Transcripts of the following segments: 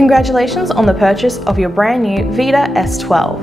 Congratulations on the purchase of your brand new Vita S12.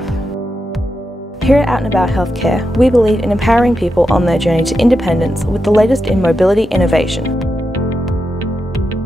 Here at Out and About Healthcare, we believe in empowering people on their journey to independence with the latest in mobility innovation.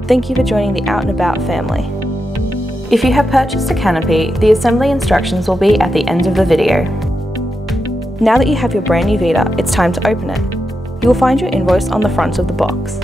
Thank you for joining the Out and About family. If you have purchased a canopy, the assembly instructions will be at the end of the video. Now that you have your brand new Vita, it's time to open it. You will find your invoice on the front of the box.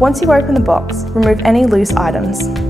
Once you open the box, remove any loose items.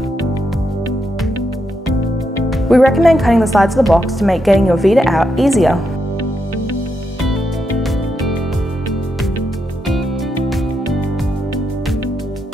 We recommend cutting the sides of the box to make getting your Vita out easier.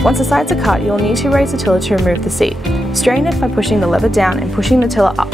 Once the sides are cut, you'll need to raise the tiller to remove the seat. Straighten it by pushing the lever down and pushing the tiller up.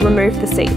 Remove the seat.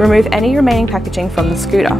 Remove any remaining packaging from the scooter.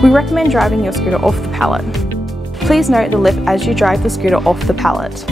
We recommend driving your scooter off the pallet. Please note the lip as you drive the scooter off the pallet.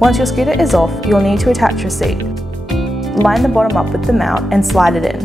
Once your scooter is off, you'll need to attach your seat. Line the bottom up with the mount and slide it in.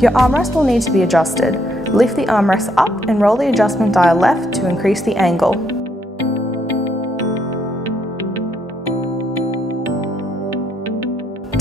Your armrest will need to be adjusted. Lift the armrest up and roll the adjustment dial left to increase the angle.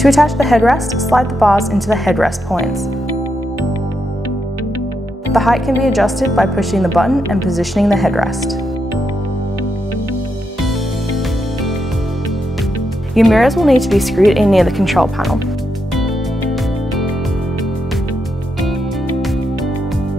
To attach the headrest, slide the bars into the headrest points. The height can be adjusted by pushing the button and positioning the headrest. Your mirrors will need to be screwed in near the control panel.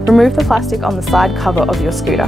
Remove the plastic on the side cover of your scooter.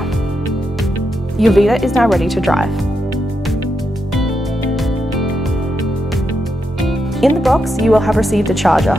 Your Vita is now ready to drive. In the box, you will have received a charger.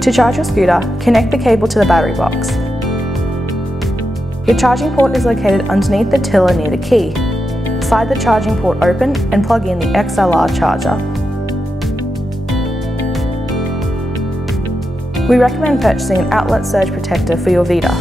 To charge your scooter, connect the cable to the battery box. Your charging port is located underneath the tiller near the key. Slide the charging port open and plug in the XLR charger. We recommend purchasing an outlet surge protector for your Vita.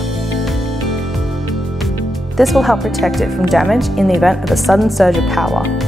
This will help protect it from damage in the event of a sudden surge of power.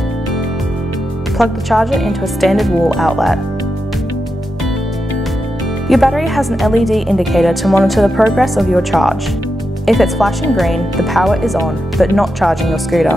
Plug the charger into a standard wall outlet. Your battery has an LED indicator to monitor the progress of your charge. If it's flashing green, the power is on, but not charging your scooter.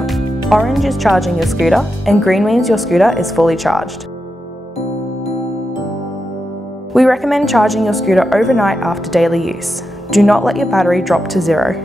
Orange is charging your scooter, and green means your scooter is fully charged. We recommend charging your scooter overnight after daily use. Do not let your battery drop to zero.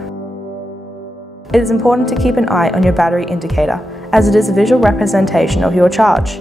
It is important to keep an eye on your battery indicator as it is a visual representation of your charge.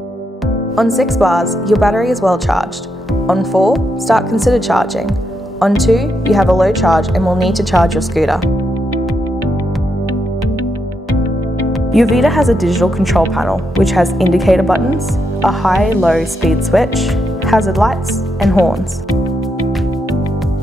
On 6 bars, your battery is well charged. On 4, start consider charging. On 2, you have a low charge and will need to charge your scooter. Your Vita has a digital control panel which has indicator buttons, a high-low speed switch, hazard lights and horns.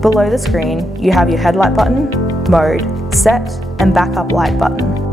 Below the screen, you have your headlight button, mode, set and backup light button.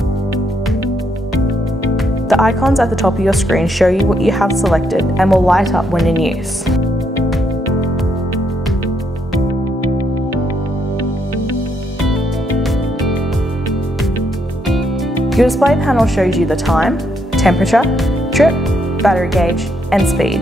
The icons at the top of your screen show you what you have selected and will light up when in use. Your display panel shows you the time, temperature, trip, battery gauge and speed.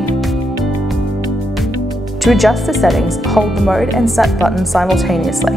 To adjust the settings, hold the mode and set button simultaneously.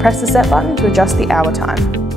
Press the set button to adjust the hour time.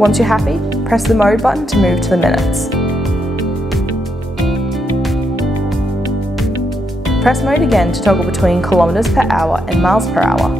Once you're happy, press the mode button to move to the minutes. Press mode again to toggle between kilometres per hour and miles per hour,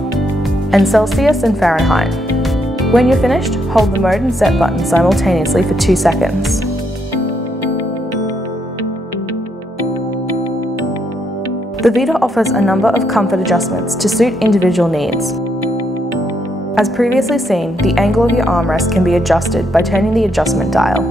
and Celsius and Fahrenheit. When you're finished, hold the mode and set button simultaneously for 2 seconds. The Vita offers a number of comfort adjustments to suit individual needs. As previously seen, the angle of your armrest can be adjusted by turning the adjustment dial.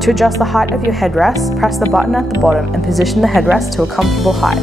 To adjust the height of your headrest, press the button at the bottom and position the headrest to a comfortable height.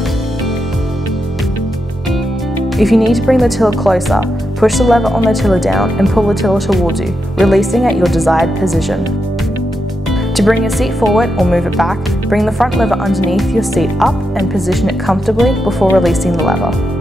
If you need to bring the tiller closer, push the lever on the tiller down and pull the tiller towards you, releasing at your desired position. To bring your seat forward or move it back, bring the front lever underneath your seat up and position it comfortably before releasing the lever.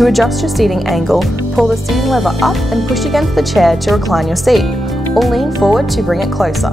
To adjust your seating angle, pull the seating lever up and push against the chair to recline your seat, or lean forward to bring it closer.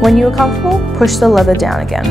When you are comfortable, push the lever down again.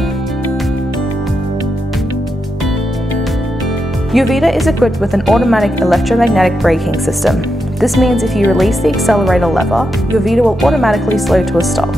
Your Vita is equipped with an automatic electromagnetic braking system. This means if you release the accelerator lever, your Vita will automatically slow to a stop.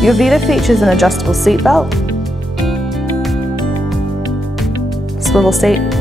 Your Vita features an adjustable seat belt, swivel seat,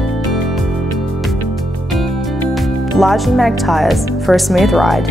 large mag tyres for a smooth ride,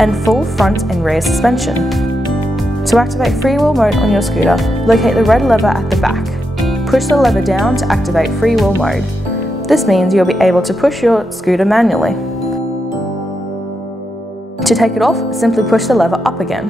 and full front and rear suspension. To activate freewheel mode on your scooter, locate the red lever at the back. Push the lever down to activate freewheel mode. This means you'll be able to push your scooter manually. To take it off, simply push the lever up again.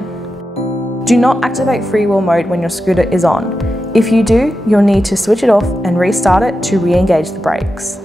Do not activate freewheel mode when your scooter is on. If you do, you'll need to switch it off and restart it to re-engage the brakes.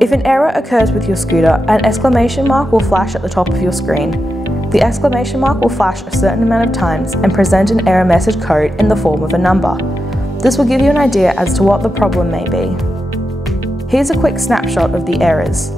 If an error occurs with your scooter, an exclamation mark will flash at the top of your screen. The exclamation mark will flash a certain amount of times and present an error message code in the form of a number. This will give you an idea as to what the problem may be. Here's a quick snapshot of the errors.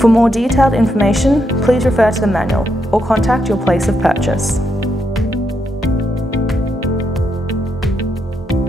For more detailed information, please refer to the manual or contact your place of purchase.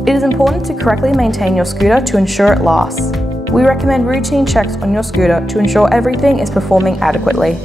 It is important to correctly maintain your scooter to ensure it lasts. We recommend routine checks on your scooter to ensure everything is performing adequately.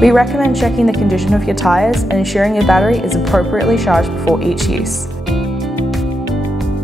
We recommend checking the condition of your tyres and ensuring your battery is appropriately charged before each use.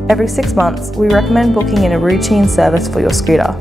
Every six months, we recommend booking in a routine service for your scooter.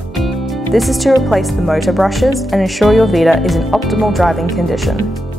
This is to replace the motor brushes and ensure your Vita is in optimal driving condition.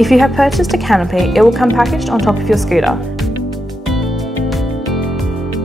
If you have purchased a canopy, it will come packaged on top of your scooter.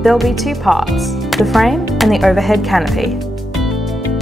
There will be two parts, the frame and the overhead canopy.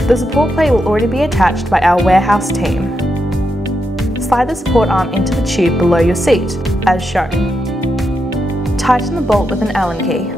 The support plate will already be attached by our warehouse team. Slide the support arm into the tube below your seat, as shown. Tighten the bolt with an Allen key.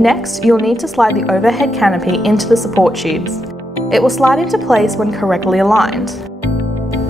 Next, you'll need to slide the overhead canopy into the support tubes. It will slide into place when correctly aligned.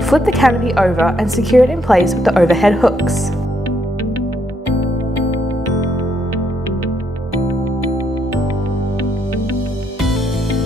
Flip the canopy over and secure it in place with the overhead hooks.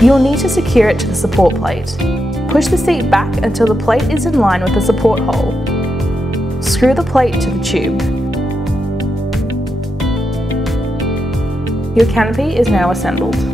You'll need to secure it to the support plate. Push the seat back until the plate is in line with the support hole. Screw the plate to the tube. Your canopy is now assembled.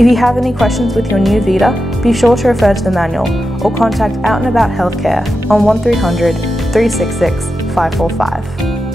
If you have any questions with your new Vita, be sure to refer to the manual or contact Out and About Healthcare on 1300 366 545.